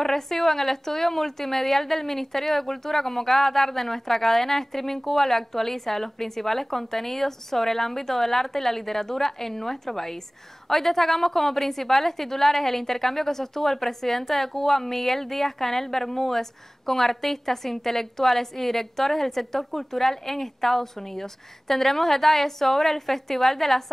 los recibo en el estudio multimedial del Ministerio de Cultura. Como cada tarde, nuestra cadena de Streaming Cuba le actualiza de los principales contenidos sobre el ámbito del arte y la literatura en nuestro país. Hoy destacamos como principales titulares el intercambio que sostuvo el presidente de Cuba, Miguel Díaz Canel Bermúdez, con artistas, intelectuales y directores del sector cultural en Estados Unidos. Tendremos detalles sobre el Festival de las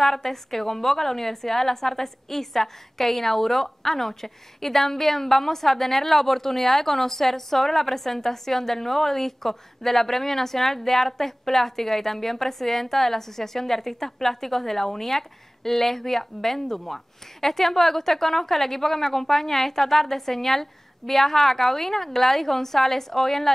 Artes que convoca la Universidad de las Artes ISA, que inauguró anoche. Y también vamos a tener la oportunidad de conocer sobre la presentación del nuevo disco de la Premio Nacional de Artes Plásticas y también presidenta de la Asociación de Artistas Plásticos de la UNIAC, Lesbia Bendumois. Es tiempo de que usted conozca el equipo que me acompaña esta tarde, señal viaja a cabina, Gladys González hoy en la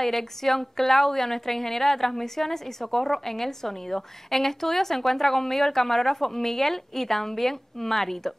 dirección, Claudia, nuestra ingeniera de transmisiones y Socorro en el sonido. En estudio se encuentra conmigo el camarógrafo Miguel y también Marito.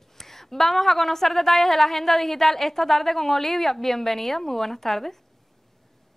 Vamos a conocer detalles de la agenda digital esta tarde con Olivia. Bienvenida, muy buenas tardes.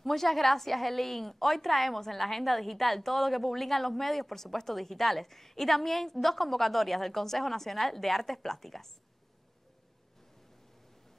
Muchas gracias, Elin. Hoy traemos en la agenda digital todo lo que publican los medios, por supuesto, digitales, y también dos convocatorias del Consejo Nacional de Artes Plásticas.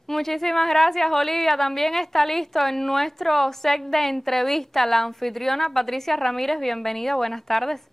Muchísimas gracias, Olivia. También está listo en nuestro set de entrevista la anfitriona Patricia Ramírez. Bienvenida, buenas tardes.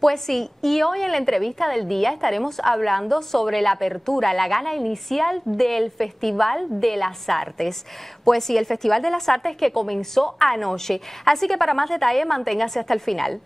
Pues sí, y hoy en la entrevista del día estaremos hablando sobre la apertura, la gala inicial del Festival de las Artes. Pues sí, el Festival de las Artes que comenzó anoche. Así que para más detalle manténgase hasta el final.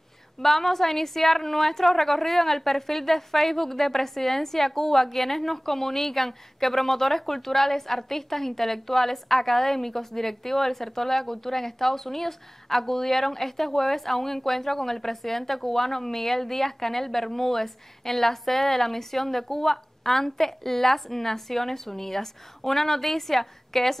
Vamos a iniciar nuestro recorrido en el perfil de Facebook de Presidencia Cuba, quienes nos comunican que promotores culturales, artistas, intelectuales, académicos, directivos del sector de la cultura en Estados Unidos acudieron este jueves a un encuentro con el presidente cubano Miguel Díaz Canel Bermúdez en la sede de la misión de Cuba ante las Naciones Unidas. Una noticia que es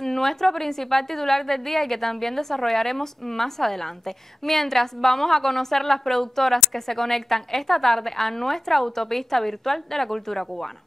nuestro principal titular del día y que también desarrollaremos más adelante. Mientras vamos a conocer las productoras que se conectan esta tarde a nuestra autopista virtual de la cultura cubana.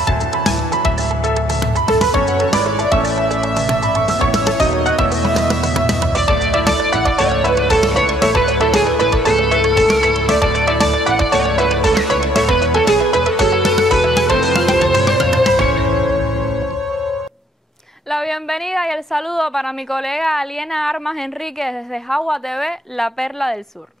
Bienvenida y el saludo para mi colega Aliena Armas Enríquez desde Jagua TV, La Perla del Sur.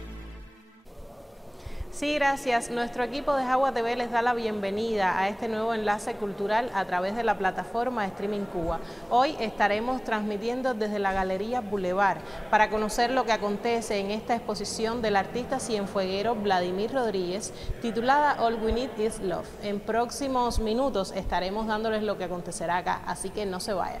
Sí, gracias. Nuestro equipo de Jagua TV les da la bienvenida a este nuevo enlace cultural a través de la plataforma Streaming Cuba. Hoy estaremos transmitiendo desde la Galería Boulevard para conocer lo que acontece en esta exposición del artista cienfueguero Vladimir Rodríguez titulada All We Need Is Love. En próximos minutos estaremos dándoles lo que acontecerá acá, así que no se vayan.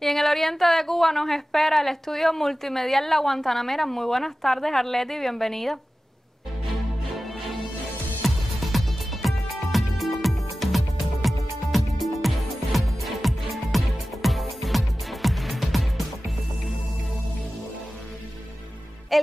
Y en el oriente de Cuba nos espera el estudio multimedial La Guantanamera. Muy buenas tardes, Arleti, bienvenida.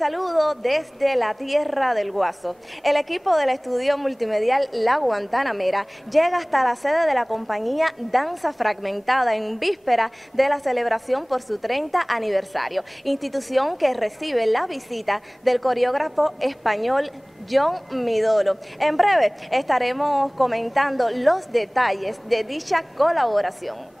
Saludo desde la tierra del Guaso. El equipo del estudio multimedial La Guantanamera llega hasta la sede de la compañía Danza Fragmentada en víspera de la celebración por su 30 aniversario, institución que recibe la visita del coreógrafo español John Midolo. En breve estaremos comentando los detalles de dicha colaboración.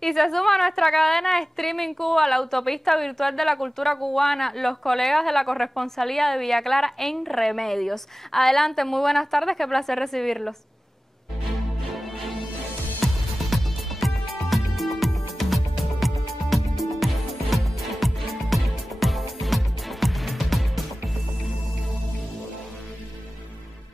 Y se suma a nuestra cadena de streaming Cuba, la autopista virtual de la cultura cubana, los colegas de la corresponsalía de Villa Clara en Remedios. Adelante, muy buenas tardes, qué placer recibirlos.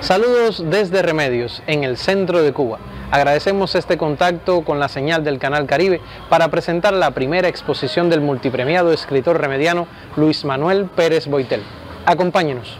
Saludos desde Remedios, en el centro de Cuba. Agradecemos este contacto con la señal del Canal Caribe para presentar la primera exposición del multipremiado escritor remediano Luis Manuel Pérez Boitel. Acompáñenos.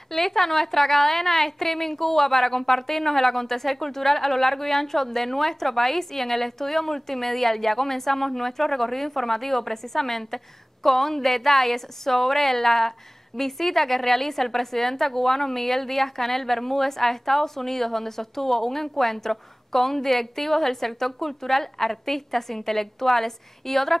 Lista nuestra cadena de Streaming Cuba para compartirnos el acontecer cultural a lo largo y ancho de nuestro país y en el estudio multimedial ya comenzamos nuestro recorrido informativo precisamente con detalles sobre la visita que realiza el presidente cubano Miguel Díaz Canel Bermúdez a Estados Unidos, donde sostuvo un encuentro con directivos del sector cultural, artistas, intelectuales y otras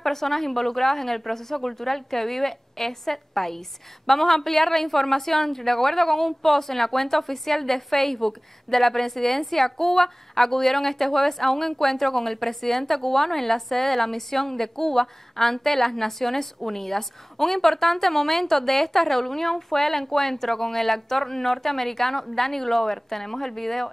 personas involucradas en el proceso cultural que vive ese país. Vamos a ampliar la información. De acuerdo con un post en la cuenta oficial de Facebook de la presidencia Cuba, acudieron este jueves a un encuentro con el presidente cubano en la sede de la misión de Cuba ante las Naciones Unidas. Un importante momento de esta reunión fue el encuentro con el actor norteamericano Danny Glover. Tenemos el video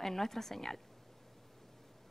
en nuestra señal.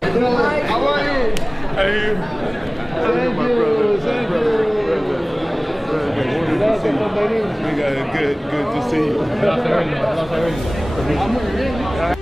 How are you? How are you? Thank you. Thank you. Gracias por venir. Good, good to see you.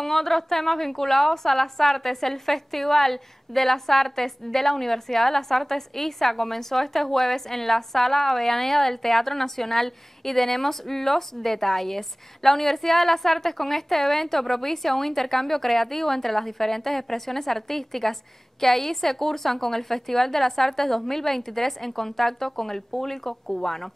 Con otros temas vinculados a las artes. El Festival de las Artes de la Universidad de las Artes ISA comenzó este jueves en la Sala Avellaneda del Teatro Nacional y tenemos los detalles. La Universidad de las Artes con este evento propicia un intercambio creativo entre las diferentes expresiones artísticas que allí se cursan con el Festival de las Artes 2023 en contacto con el público cubano.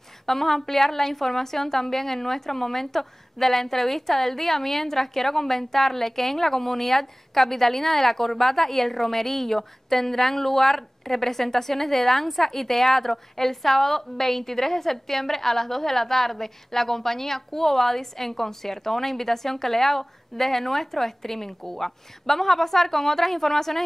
Vamos a ampliar la información también en nuestro momento de la entrevista del día, mientras quiero comentarle que en la comunidad capitalina de la Corbata y el Romerillo tendrán lugar representaciones de danza y teatro el sábado 23 de septiembre a las 2 de la tarde, la compañía Cubo Badis en concierto. Una invitación que le hago desde nuestro streaming Cuba. Vamos a pasar con otras informaciones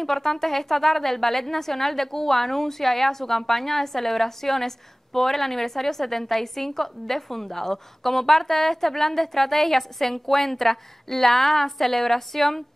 importantes esta tarde. El Ballet Nacional de Cuba anuncia ya su campaña de celebraciones por el aniversario 75 de fundado. Como parte de este plan de estrategias se encuentra la celebración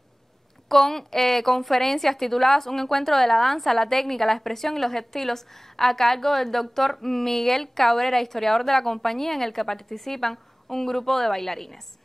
con eh, conferencias tituladas Un encuentro de la danza, la técnica, la expresión y los estilos a cargo del doctor Miguel Cabrera, historiador de la compañía, en el que participan un grupo de bailarines.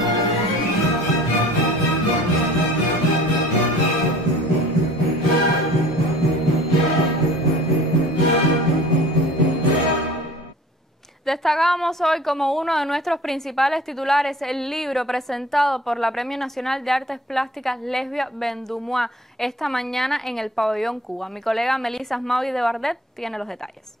Destacamos hoy como uno de nuestros principales titulares el libro presentado por la Premio Nacional de Artes Plásticas Lesbia Bendumois esta mañana en el Pabellón Cuba. Mi colega Melissa Maui de Bardet tiene los detalles.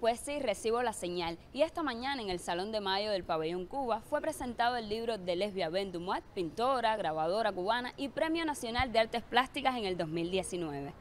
Pues sí, recibo la señal. Y esta mañana en el Salón de Mayo del Pabellón Cuba fue presentado el libro de Lesbia Bendumois, pintora, grabadora cubana y Premio Nacional de Artes Plásticas en el 2019.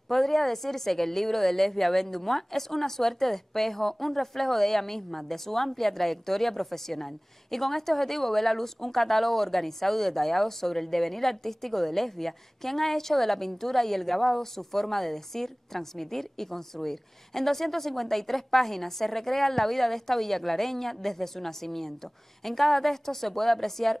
Podría decirse que el libro de Lesbia Bendumois es una suerte de espejo, un reflejo de ella misma, de su amplia trayectoria profesional. Y con este objetivo ve la luz un catálogo organizado y detallado sobre el devenir artístico de Lesbia, quien ha hecho de la pintura y el grabado su forma de decir, transmitir y construir. En 253 páginas se recrea la vida de esta villaclareña desde su nacimiento. En cada texto se puede apreciar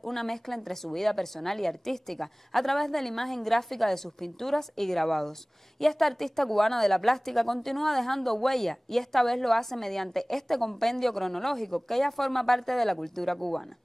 una mezcla entre su vida personal y artística a través de la imagen gráfica de sus pinturas y grabados. Y esta artista cubana de la plástica continúa dejando huella y esta vez lo hace mediante este compendio cronológico que ya forma parte de la cultura cubana.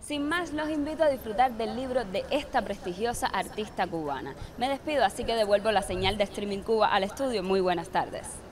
Sin más, los invito a disfrutar del libro de esta prestigiosa artista cubana. Me despido, así que devuelvo la señal de Streaming Cuba al estudio. Muy buenas tardes.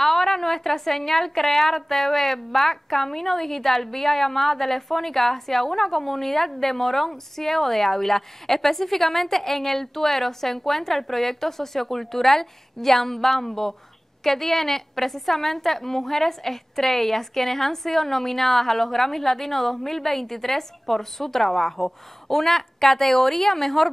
Ahora nuestra señal Crear TV va camino digital vía llamada telefónica hacia una comunidad de Morón Ciego de Ávila. Específicamente en el Tuero se encuentra el proyecto sociocultural Yambambo que tiene precisamente Mujeres Estrellas, quienes han sido nominadas a los Grammys Latinos 2023 por su trabajo. Una categoría Mejor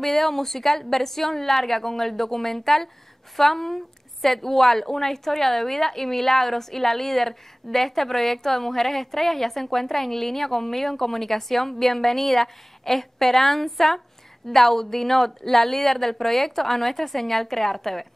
Video Musical versión larga con el documental Fam Setwal, una historia de vida y milagros y la líder de este proyecto de Mujeres Estrellas ya se encuentra en línea conmigo en comunicación. Bienvenida, Esperanza Daudinot, la líder del proyecto, a nuestra señal Crear TV.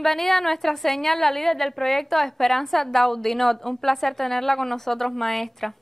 Bienvenida a nuestra señal, la líder del proyecto Esperanza Daudinot. Un placer tenerla con nosotros, maestra.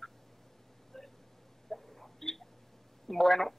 Bueno,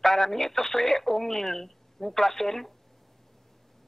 para mí esto fue un, placer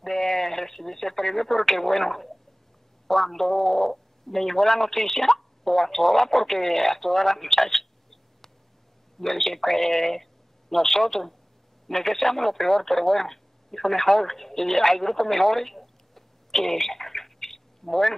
de recibir ese premio porque, bueno, cuando me llegó la noticia, o a todas, porque a todas las muchachas, yo dije, pues nosotros, no es que seamos lo peor, pero bueno, hijo mejor. Y hay grupos mejores que, bueno,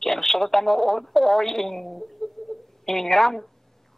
que nosotros estamos hoy, en, en Gran.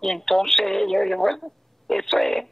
Y entonces yo digo, bueno, eso es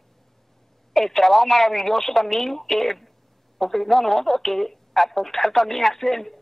el trabajo maravilloso también que, porque no, no, que aportar también a hacer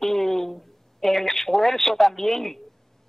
y el esfuerzo también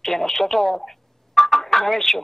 que nosotros hemos hecho.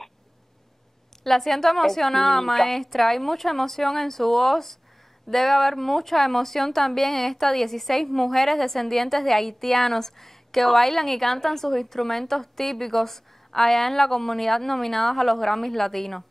La siento emocionada, maestra. Hay mucha emoción en su voz debe haber mucha emoción también en estas 16 mujeres descendientes de haitianos que bailan y cantan sus instrumentos típicos allá en la comunidad nominadas a los Grammys Latinos.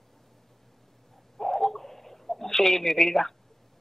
Sí, mi vida.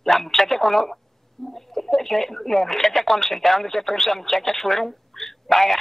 Las muchachas cuando, las muchachas cuando se enteraron de ese premio, las muchachas fueron, vaya,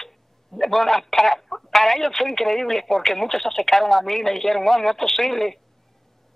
bueno, para, para ellos fue increíble porque muchas se acercaron a mí y me dijeron, no, no es posible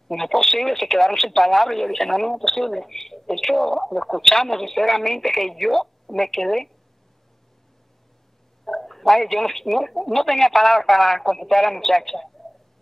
no es posible, se quedaron sin palabras. Yo dije, no, no es posible. De hecho, lo escuchamos sinceramente que yo me quedé. Yo no, tenía palabras para contestar a la muchacha.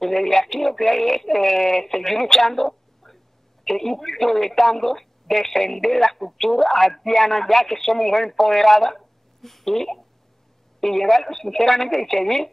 Y le dije, aquí lo que hay es eh, seguir luchando, seguir proyectando, defender la cultura haitiana, ya que somos mujeres empoderadas, y, y llegar sinceramente y seguir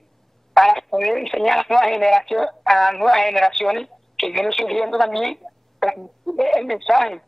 para poder enseñar a las nuevas generaciones, a las nuevas generaciones que viene también el mensaje.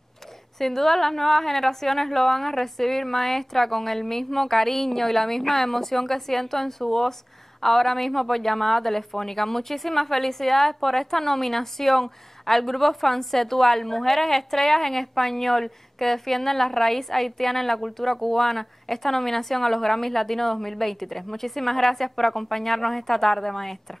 Sin duda las nuevas generaciones lo van a recibir, maestra, con el mismo cariño y la misma emoción que siento en su voz ahora mismo por llamada telefónica. Muchísimas felicidades por esta nominación al grupo Fancetual, Mujeres Estrellas en Español, que defienden la raíz haitiana en la cultura cubana, esta nominación a los Grammys Latinos 2023. Muchísimas gracias por acompañarnos esta tarde, maestra.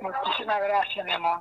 Muchísimas gracias, mi amor.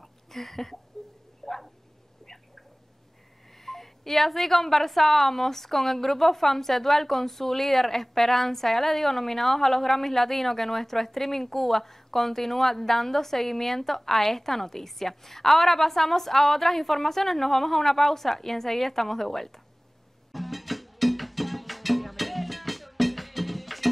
Y así conversábamos con el grupo FAMCETUAL, con su líder Esperanza. Ya le digo, nominados a los Grammys Latinos, que nuestro streaming Cuba continúa dando seguimiento a esta noticia. Ahora pasamos a otras informaciones, nos vamos a una pausa y enseguida estamos de vuelta.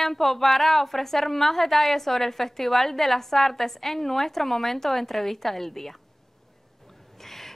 Tiempo para ofrecer más detalles sobre el Festival de las Artes en nuestro momento de entrevista del día.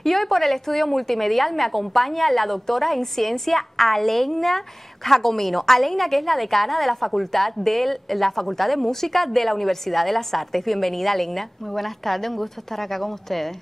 Y hoy por el estudio multimedial me acompaña la doctora en ciencia Alena Jacomino. Aleina, que es la decana de la Facultad de, la Facultad de Música de la Universidad de las Artes. Bienvenida, Aleina. Muy buenas tardes, un gusto estar acá con ustedes.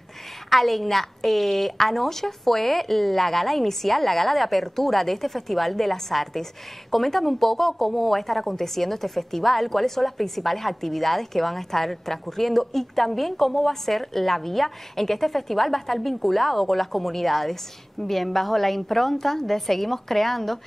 Aleina, eh, anoche fue la gala inicial, la gala de apertura de este Festival de las Artes. Coméntame un poco cómo va a estar aconteciendo este festival, cuáles son las principales actividades que van a estar transcurriendo y también cómo va a ser la vía en que este festival va a estar vinculado con las comunidades. Bien, bajo la impronta de Seguimos Creando,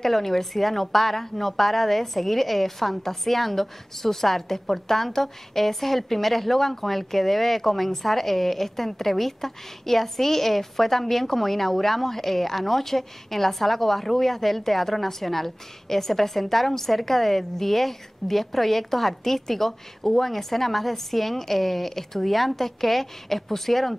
que la universidad no para, no para de seguir eh, fantaseando sus artes. Por tanto, ese es el primer eslogan con el que debe comenzar eh, esta entrevista. Y así eh, fue también como inauguramos anoche en la Sala Covarrubias del Teatro Nacional. se presentaron cerca de 10, 10 proyectos artísticos, hubo en escena más de 100 estudiantes que expusieron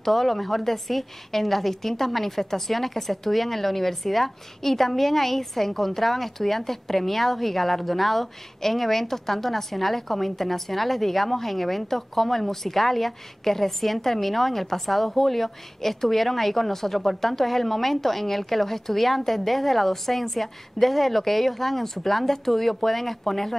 todo lo mejor de sí en las distintas manifestaciones que se estudian en la universidad y también ahí se encontraban estudiantes premiados y galardonados en eventos tanto nacionales como internacionales, digamos en eventos como el Musicalia, que recién terminó en el pasado julio, estuvieron ahí con nosotros. Por tanto, es el momento en el que los estudiantes desde la docencia, desde lo que ellos dan en su plan de estudio, pueden exponerlo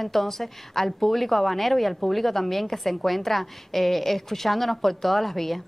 entonces al público habanero y al público también que se encuentra eh, escuchándonos por todas las vías.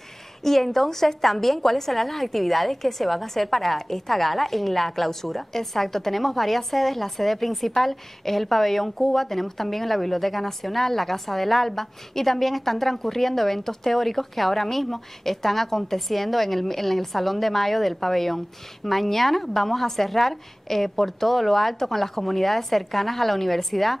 Y entonces también, ¿cuáles serán las actividades que se van a hacer para esta gala en la clausura? Exacto, tenemos varias sedes. La sede principal es el Pabellón Cuba, tenemos también la Biblioteca Nacional, la Casa del Alba y también están transcurriendo eventos teóricos que ahora mismo están aconteciendo en el, en el Salón de Mayo del Pabellón. Mañana vamos a cerrar eh, por todo lo alto con las comunidades cercanas a la universidad,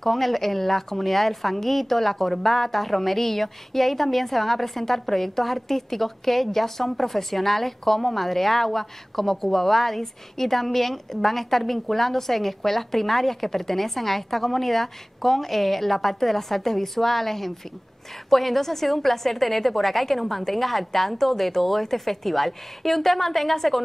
con el, las comunidades del Fanguito, La Corbata, Romerillo y ahí también se van a presentar proyectos artísticos que ya son profesionales como Madre Agua, como Cuba Badis y también van a estar vinculándose en escuelas primarias que pertenecen a esta comunidad con eh, la parte de las artes visuales, en fin. Pues entonces ha sido un placer tenerte por acá y que nos mantengas al tanto de todo este festival. Y usted manténgase con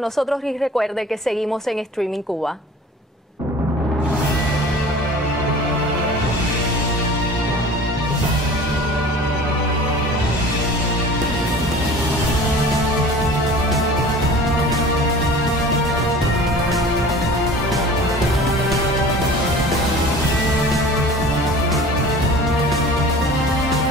nosotros y recuerde que seguimos en Streaming Cuba.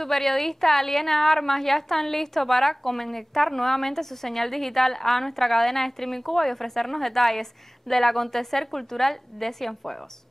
Su periodista Aliena Armas ya están listos para conectar nuevamente su señal digital a nuestra cadena de streaming Cuba y ofrecernos detalles del acontecer cultural de Cienfuegos.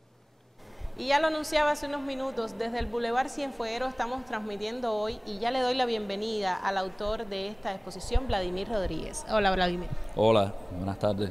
Y ya lo anunciaba hace unos minutos, desde el Boulevard Cienfuegos estamos transmitiendo hoy y ya le doy la bienvenida al autor de esta exposición, Vladimir Rodríguez. Hola, Vladimir. Hola, buenas tardes.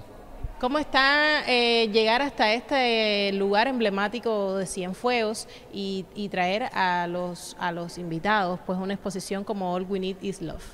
¿Cómo está eh, llegar hasta este lugar emblemático de Cienfuegos y, y traer a los, a los invitados pues una exposición como All We Need Is Love?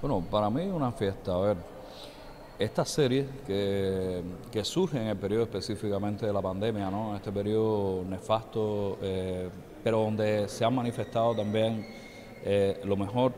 Bueno, para mí es una fiesta. A ver, esta serie que, que, surge en el periodo específicamente de la pandemia, ¿no? Este periodo nefasto, eh, pero donde se han manifestado también eh, lo mejor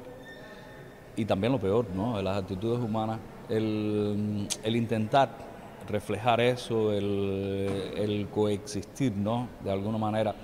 y también lo peor, ¿no? De las actitudes humanas, el intentar reflejar eso, el, coexistir, ¿no? De alguna manera,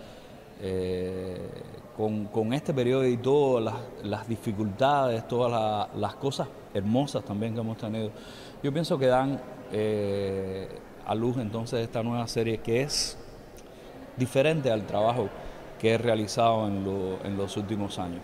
eh, con, este periodo y todas las, dificultades, todas las cosas hermosas también que hemos tenido. Yo pienso que dan eh, a luz entonces esta nueva serie que es diferente al trabajo que he realizado en, en los últimos años.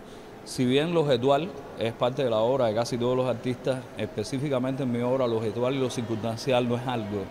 Si bien lo gestual es parte de la obra de casi todos los artistas, específicamente en mi obra lo gestual y lo circunstancial no es algo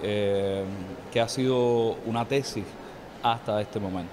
eh, que ha sido una tesis hasta este momento.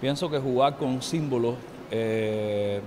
Pienso que jugar con símbolos eh,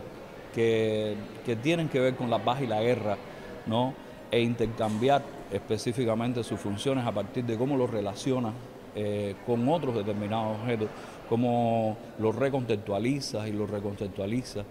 que, tienen que ver con la paz y la guerra, ¿no? e intercambiar específicamente sus funciones a partir de cómo los relaciona eh, con otros determinados objetos, cómo lo recontextualizas y lo recontextualizas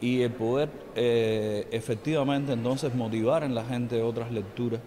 y el poder eh, efectivamente entonces motivar en la gente otras lecturas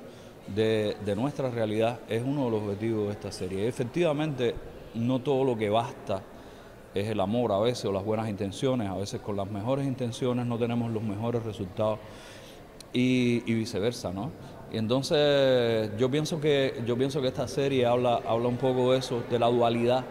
de, nuestra realidad es uno de los objetivos de esta serie. Efectivamente, no todo lo que basta es el amor a veces o las buenas intenciones, a veces con las mejores intenciones no tenemos los mejores resultados y, viceversa, ¿no? Y entonces yo pienso que yo pienso que esta serie habla habla un poco de eso, de la dualidad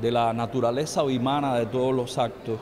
de la naturaleza humana de todos los actos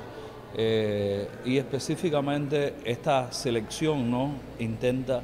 eh, y específicamente esta selección ¿no? intenta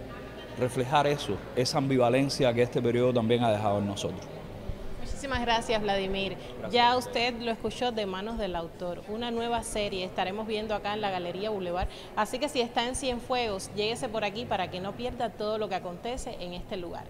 reflejar eso, esa ambivalencia que este periodo también ha dejado en nosotros. Muchísimas gracias, Vladimir. Ya usted lo escuchó de manos del autor. Una nueva serie estaremos viendo acá en la Galería Boulevard. Así que si está en Cienfuegos, lléguese por aquí para que no pierda todo lo que acontece en este lugar.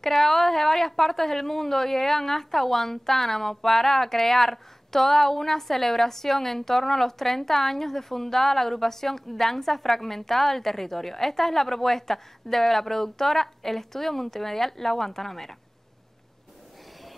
Creados desde varias partes del mundo, llegan hasta Guantánamo para crear toda una celebración en torno a los 30 años de fundada la agrupación Danza Fragmentada del Territorio. Esta es la propuesta de la productora El Estudio Multimedial La Guantanamera.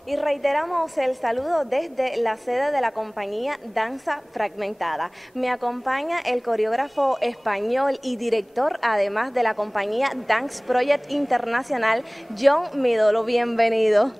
Y reiteramos el saludo desde la sede de la compañía Danza Fragmentada. Me acompaña el coreógrafo español y director, además de la compañía Dance Project Internacional, John Midolo. Bienvenido.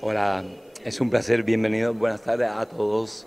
Hola, es un placer, bienvenido, buenas tardes a todos.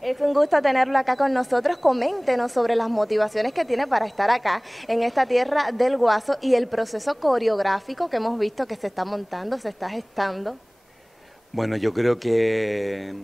Es un gusto tenerlo acá con nosotros. Coméntenos sobre las motivaciones que tiene para estar acá en esta tierra del Guaso y el proceso coreográfico que hemos visto que se está montando, se está gestando. Bueno, yo creo que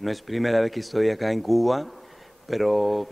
no es primera vez que estoy acá en Cuba, pero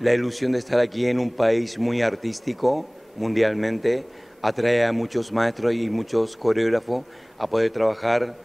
la ilusión de estar aquí en un país muy artístico mundialmente atrae a muchos maestros y muchos coreógrafos a poder trabajar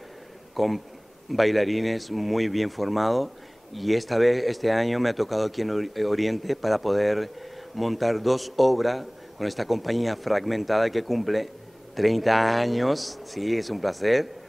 con bailarines muy bien formados. Y esta vez, este año me ha tocado aquí en Oriente para poder montar dos obras con esta compañía fragmentada que cumple 30 años, sí, es un placer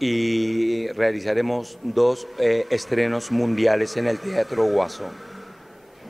y realizaremos dos eh, estrenos mundiales en el Teatro Guaso.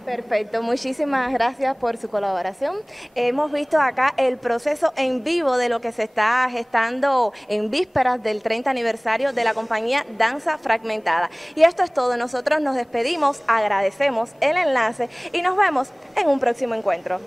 Perfecto, muchísimas gracias por su colaboración. Hemos visto acá el proceso en vivo de lo que se está gestando en vísperas del 30 aniversario de la compañía Danza Fragmentada. Y esto es todo, nosotros nos despedimos, agradecemos el enlace y nos vemos en un próximo encuentro.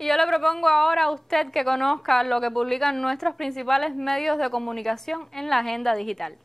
Y yo le propongo ahora a usted que conozca lo que publican nuestros principales medios de comunicación en la agenda digital.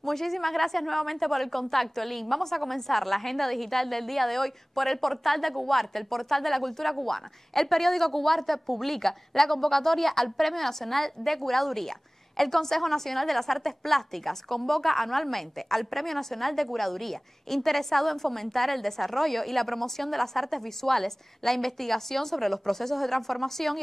Muchísimas gracias nuevamente por el contacto, Link. Vamos a comenzar la agenda digital del día de hoy por el portal de Cubarte, el portal de la cultura cubana. El periódico Cubarte publica la convocatoria al Premio Nacional de Curaduría. El Consejo Nacional de las Artes Plásticas convoca anualmente al Premio Nacional de Curaduría, interesado en fomentar el desarrollo y la promoción de las artes visuales, la investigación sobre los procesos de transformación y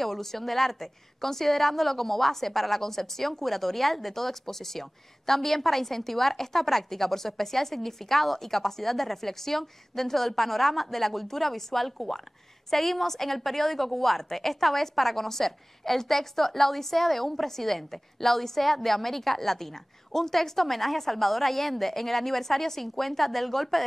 evolución del arte, considerándolo como base para la concepción curatorial de toda exposición. También para incentivar esta práctica por su especial significado y capacidad de reflexión dentro del panorama de la cultura visual cubana. Seguimos en el periódico Cubarte, esta vez para conocer el texto La Odisea de un Presidente, Odisea de América Latina. Un texto homenaje a Salvador Allende en el aniversario 50 del golpe de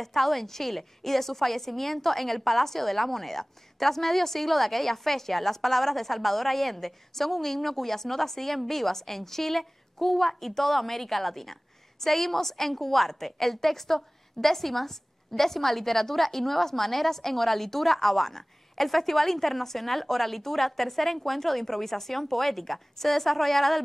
Estado en Chile y de su fallecimiento en el Palacio de la Moneda. Tras medio siglo de aquella fecha, las palabras de Salvador Allende son un himno cuyas notas siguen vivas en Chile, Cuba y toda América Latina. Seguimos en Cubarte, el texto Décimas, décima literatura y nuevas maneras en oralitura Habana. El Festival Internacional Oralitura, tercer encuentro de improvisación poética, se desarrollará del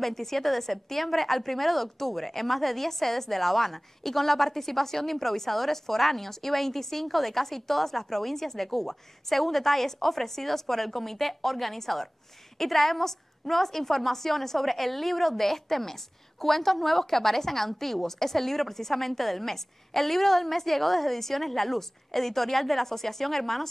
27 de septiembre al 1 de octubre en más de 10 sedes de La Habana y con la participación de improvisadores foráneos y 25 de casi todas las provincias de Cuba, según detalles ofrecidos por el comité organizador. Y traemos nuevas informaciones sobre el libro de este mes. Cuentos nuevos que aparecen antiguos, es el libro precisamente del mes. El libro del mes llegó desde Ediciones La Luz, editorial de la Asociación Hermanos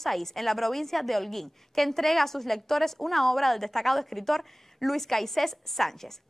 Saiz en la provincia de Holguín, que entrega a sus lectores una obra del destacado escritor Luis Caicés Sánchez.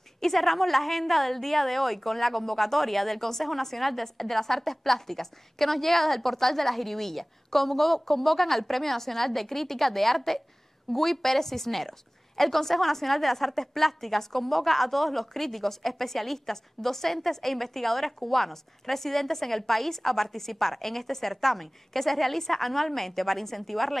Y cerramos la agenda del día de hoy con la convocatoria del Consejo Nacional de, las Artes Plásticas, que nos llega desde el portal de la Jiribilla. Convocan al Premio Nacional de Crítica de Arte Gui Pérez Cisneros. El Consejo Nacional de las Artes Plásticas convoca a todos los críticos, especialistas, docentes e investigadores cubanos residentes en el país a participar en este certamen que se realiza anualmente para incentivar la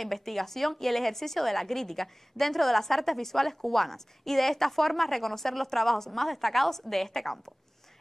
investigación y el ejercicio de la crítica dentro de las artes visuales cubanas y de esta forma reconocer los trabajos más destacados de este campo.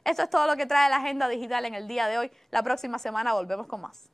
Esto es todo lo que trae la agenda digital en el día de hoy. La próxima semana volvemos con más.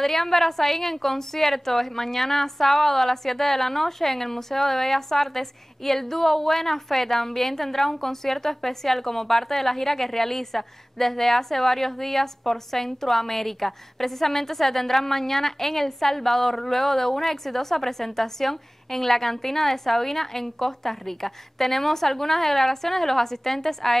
Adrián Berazaín en concierto mañana sábado a las 7 de la noche en el Museo de Bellas Artes y el dúo Buena Fe también tendrá un concierto especial como parte de la gira que realiza desde hace varios días por Centroamérica. Precisamente se detendrán mañana en El Salvador luego de una exitosa presentación en la cantina de Sabina en Costa Rica. Tenemos algunas declaraciones de los asistentes a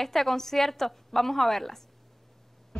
este concierto. Vamos a verlas.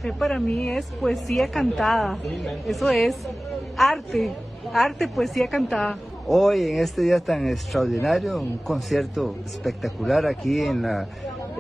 Fe para mí es poesía cantada, eso es arte, arte, poesía cantada. Hoy en este día tan extraordinario, un concierto espectacular aquí en la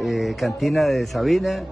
eh, cantina de Sabina,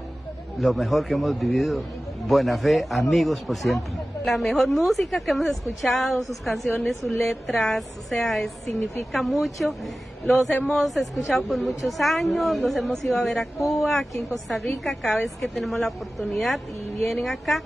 lo mejor que hemos vivido, buena fe, amigos por siempre. La mejor música que hemos escuchado, sus canciones, sus letras, o sea, significa mucho los hemos escuchado por muchos años, los hemos ido a ver a Cuba, aquí en Costa Rica, cada vez que tenemos la oportunidad y vienen acá,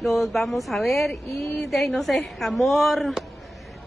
los vamos a ver y de ahí, no sé, amor,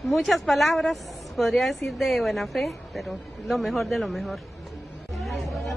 muchas palabras, podría decir de buena fe, pero lo mejor de lo mejor.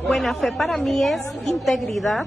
Buena fe para mí es integridad,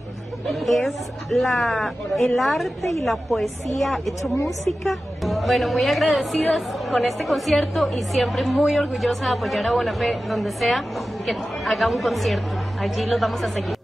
es la, el arte y la poesía hecho música. Bueno, muy agradecidas con este concierto y siempre muy orgullosa de apoyar a Bonafé donde sea que haga un concierto. Allí los vamos a seguir.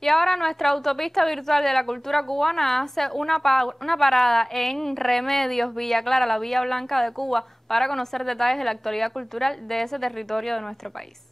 Y ahora nuestra autopista virtual de la cultura cubana hace una, una parada en Remedios, Villa Clara, la Villa Blanca de Cuba, para conocer detalles de la actualidad cultural de ese territorio de nuestro país.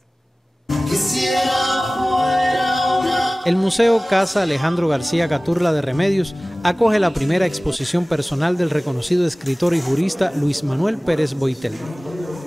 El Museo Casa Alejandro García Caturla de Remedios acoge la primera exposición personal del reconocido escritor y jurista Luis Manuel Pérez Boitel.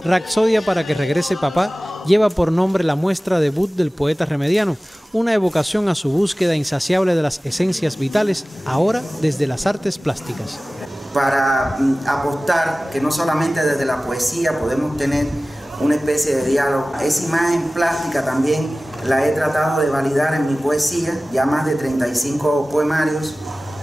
Raxodia para que regrese papá lleva por nombre la muestra debut del poeta remediano, una evocación a su búsqueda insaciable de las esencias vitales, ahora desde las artes plásticas. Para mm, apostar que no solamente desde la poesía podemos tener una especie de diálogo. Esa imagen plástica también la he tratado de validar en mi poesía, ya más de 35 poemarios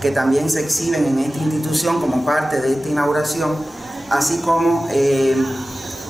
que también se exhiben en esta institución como parte de esta inauguración, así como eh,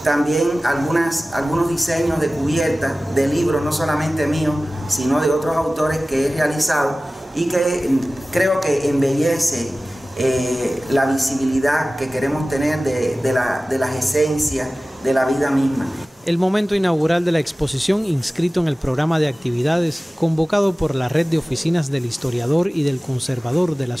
también algunas, algunos diseños de cubiertas de libros, no solamente míos, sino de otros autores que he realizado y que mm, creo que embellece eh, la visibilidad que queremos tener de, de las esencias de la vida misma. El momento inaugural de la exposición, inscrito en el programa de actividades convocado por la Red de Oficinas del Historiador y del Conservador de las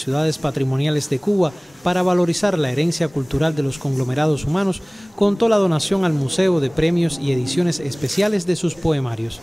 Ciudades Patrimoniales de Cuba para valorizar la herencia cultural de los conglomerados humanos, contó la donación al museo de premios y ediciones especiales de sus poemarios.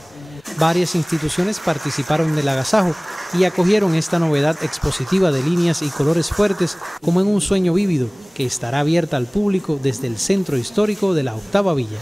Varias instituciones participaron del agasajo y acogieron esta novedad expositiva de líneas y colores fuertes como en un sueño vívido que estará abierta al público desde el centro histórico de la Octava Villa.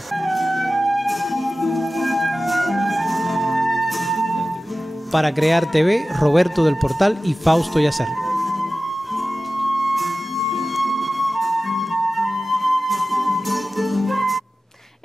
Para Crear TV, Roberto del Portal y Fausto Yacer.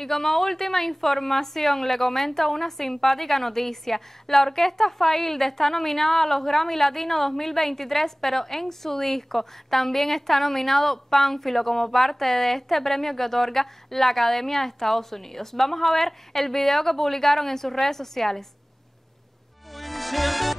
como última información, le comento una simpática noticia. La orquesta Failde está nominada a los Grammy Latino 2023, pero en su disco también está nominado Pánfilo como parte de este premio que otorga la Academia de Estados Unidos. Vamos a ver el video que publicaron en sus redes sociales.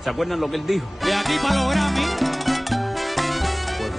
¿Se acuerdan lo que él dijo? De aquí para los Grammy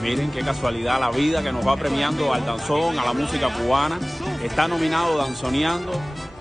Miren qué casualidad la vida que nos va premiando al danzón, a la música cubana. Está nominado Danzoneando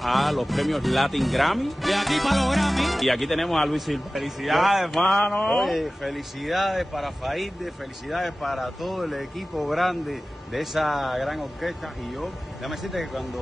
a los premios Latin Grammy. De aquí para los Grammy. Y aquí tenemos a Luis Silva. Felicidades, hermano. Oye, felicidades para Faide, felicidades para todo el equipo grande de esa gran orquesta. Y yo, déjame decirte que cuando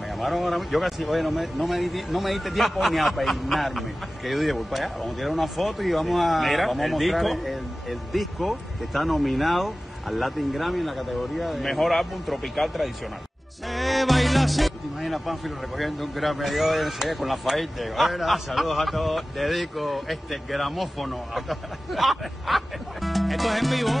me llamaron ahora yo casi, oye, no me, no me, di, no me diste tiempo ni a peinarme. Que yo dije, voy para allá, vamos a tirar una foto y vamos a, vamos a mostrar el, disco que está nominado al Latin Grammy en la categoría de... Mejor álbum tropical tradicional. Se baila así. ¿Tú te imaginas Pánfilo recogiendo un Grammy ahí hoy, con la faite? Bueno, saludos a todos. Dedico este gramófono a todos. Esto es en vivo,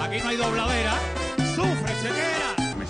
aquí no hay dobladera. Sufre, chequera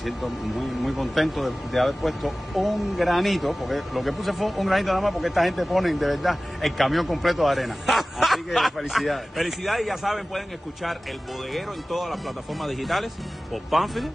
siento muy, muy contento de, haber puesto un granito, porque lo que puse fue un granito nada más porque esta gente pone de verdad el camión completo de arena. Así que felicidades. felicidades y ya saben, pueden escuchar El Bodeguero en todas las plataformas digitales por Pánfilo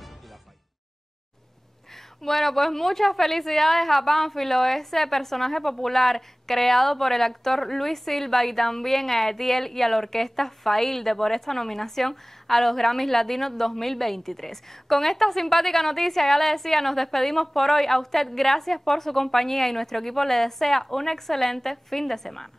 Bueno, pues muchas felicidades a Pánfilo, ese personaje popular creado por el actor Luis Silva y también a Etiel y a la orquesta Failde por esta nominación a los Grammys Latinos 2023. Con esta simpática noticia, ya le decía, nos despedimos por hoy. A usted, gracias por su compañía y nuestro equipo le desea un excelente fin de semana.